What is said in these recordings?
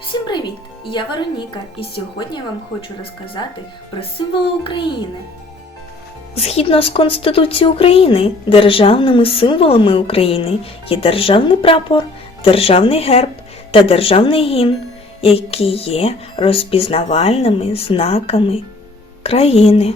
Всім привіт! Я Вероніка, і сьогодні я вам хочу розказати про символи України. Згідно з Конституцією України, державними символами України є державний прапор, державний герб та державний гімн, які є розпізнавальними знаками країни.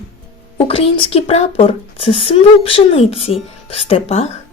Український прапор це символ пшениці в степах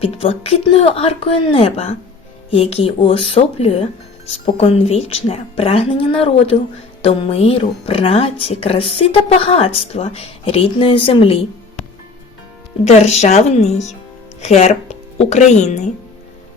під блакитною аркою неба, який уособлює споконвічне прагнення народу до миру, праці, краси та багатства рідної землі. Державний герб України.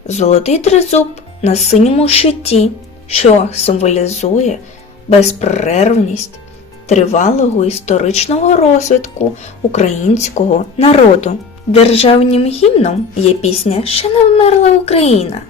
Золотий тризуб на синьому щиті, що символізує безперервність тривалого історичного розвитку українського народу. Державним гімном є пісня Ще не вмерла Україна.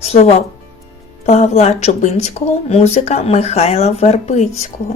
Слова Павла Чубинського, музика Михайла Вербицького.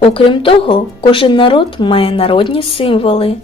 Окрім того, кожен народ має народні символи.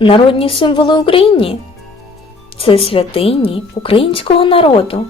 Народні символи України це святині українського народу.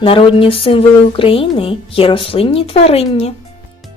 Народні символи України є рослинні тваринні.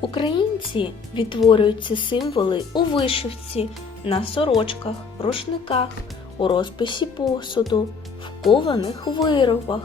Українці відтворюють ці символи у вишивці, на сорочках, рушниках, у розписі посуду, в кованих виробах,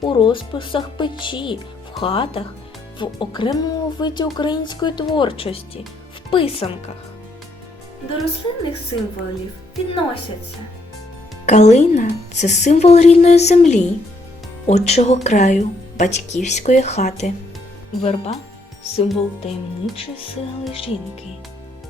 у розписах печі, в хатах, в окремому виді української творчості, в писанках. До рослинних символів відносяться Калина це символ рідної землі, отчого краю, батьківської хати. Верба символ таємничої сили жінки,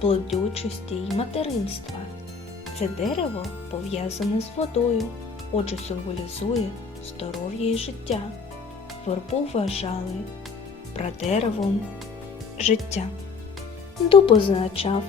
плодючості й материнства. Це дерево пов'язане з водою, отже символізує здоров'я і життя. Вербу вважали прадеревом життя. Дуб означав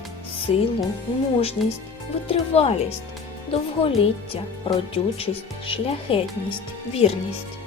силу, мужність, витривалість, довголіття, родючість, шляхетність, вірність.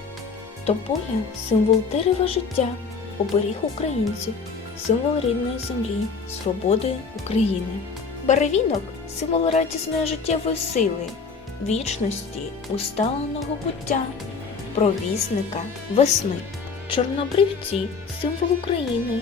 Тополя символ дерева життя, оберіг українців, символ рідної землі, свободи України. Баревінок символ радісної життєвої сили, вічності, усталеного буття, провісника, весни. Чорнобривці символ України.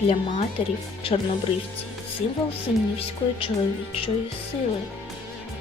Для матерів чорнобривці символ синівської чоловічої сили,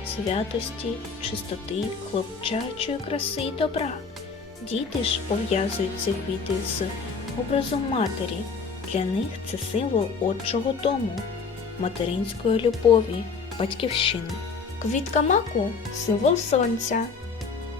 святості, чистоти, хлопчачої краси і добра. Діти ж пов'язують ці квіти з образом матері. Для них це символ отчого дому, материнської любові, батьківщини. Квітка маку символ сонця,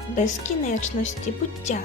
безкінечності буття,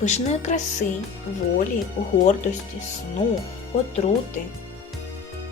пишної краси, волі, гордості, сну, отрути,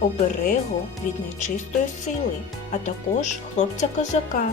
оберегу від нечистої сили, а також хлопця козака,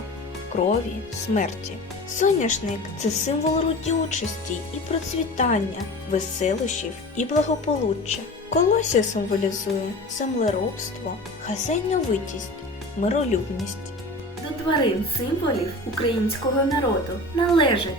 крові, смерті. Соняшник це символ родючості і процвітання, веселощів і благополуччя. Колося символізує землеробство, хазяйновитість, миролюбність. До тварин символів українського народу належать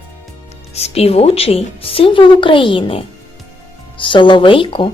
Співучий символ України. Соловейко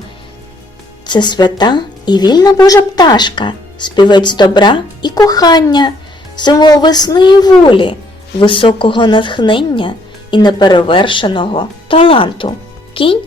це свята і вільна Божа пташка, співець добра і кохання, символ весни і волі, високого натхнення і неперевершеного таланту. Кінь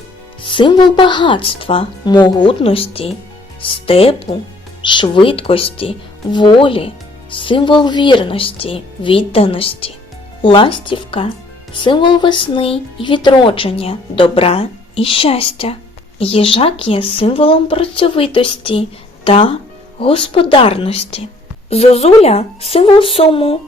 символ багатства, могутності, степу, швидкості, волі, символ вірності, відданості. Ластівка символ весни і відродження, добра і щастя. Їжак є символом працьовитості та господарності. Зозуля символ суму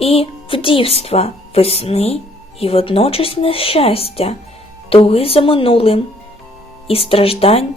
і вдівства, весни і водночас нещастя, туги за минулим і страждань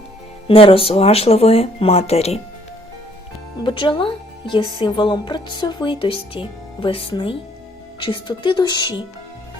нерозважливої матері. Бджола є символом працьовитості, весни, чистоти душі.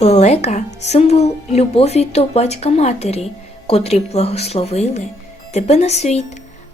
Лелека символ любові до батька матері, котрі благословили тебе на світ,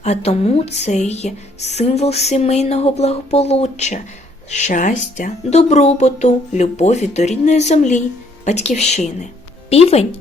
а тому це є символ сімейного благополуччя, щастя, добробуту, любові до рідної землі, батьківщини. Півень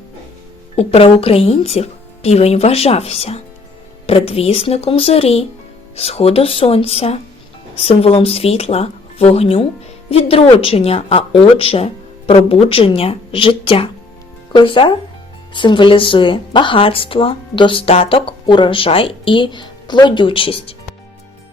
у правоукраїнців півень вважався предвісником зорі, сходу сонця, символом світла, вогню, відродження, а отже, пробудження життя. Коза символізує багатство, достаток, урожай і плодючість.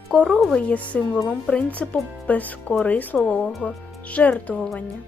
Корова є символом принципу безкорисливого жертвування.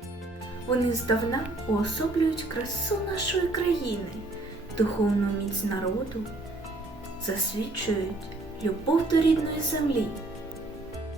Вони здавна уособлюють красу нашої країни, духовну міць народу, засвідчують любов до рідної землі.